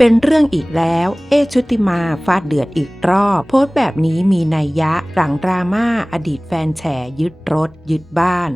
เป็นเรื่องอีกแล้ว เอชุติมาฟาดเดือดอีกรอบ โพสต์แบบนี้มีนัยยะหลังดราม่าอดีตแฟนแฉยึดรถ ยึดบ้าน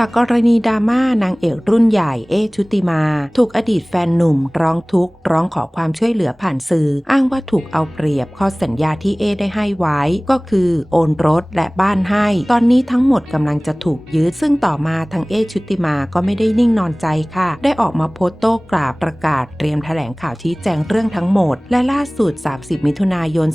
จากกรณีดราม่านางเอกรุ่นใหญ่เอชุติมา ถูกอดีตแฟนหนุ่มร้องทุกข์ร้องขอความช่วยเหลือผ่านสื่อ อ้างว่าถูกเอาเปรียบข้อสัญญาที่เอได้ให้ไว้ ก็คือโอนรถและบ้านให้ ตอนนี้ทั้งหมดกำลังจะถูกยึด ซึ่งต่อมาทางเอชุติมาก็ไม่ได้นิ่งนอนใจค่ะ ได้ออกมาโพสต์โต้กราบประกาศเตรียมแถลงข่าวชี้แจงเรื่องทั้งหมด และล่าสุด 30 มิถุนายน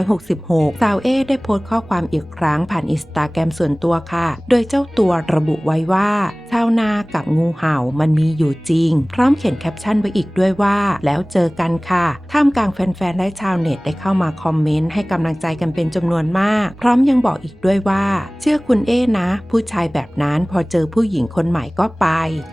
2566 สาวเอได้โพสต์ข้อความอีกครั้งผ่านอินสตาแกรมส่วนตัวค่ะ โดยเจ้าตัวระบุไว้ว่า ชาวนากับงูเห่ามันมีอยู่จริง พร้อมเขียนแคปชั่นไว้อีกด้วยว่า แล้วเจอกันค่ะ ท่ามกลางแฟนๆและชาวเน็ตได้เข้ามาคอมเมนต์ให้กำลังใจกันเป็นจำนวนมาก พร้อมยังบอกอีกด้วยว่า เชื่อคุณเอ้นะ ผู้ชายแบบนั้นพอเจอผู้หญิงคนใหม่ก็ไป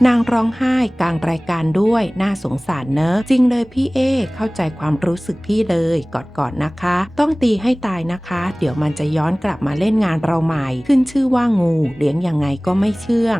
นางร้องไห้กลางรายการด้วยน่าสงสารเนอะจริงเลยพี่เอเข้าใจความรู้สึกพี่เลยกอดก่อนนะคะ ต้องตีให้ตายนะคะ เดี๋ยวมันจะย้อนกลับมาเล่นงานเราใหม่ ขึ้นชื่อว่างู เลี้ยงยังไงก็ไม่เชื่อง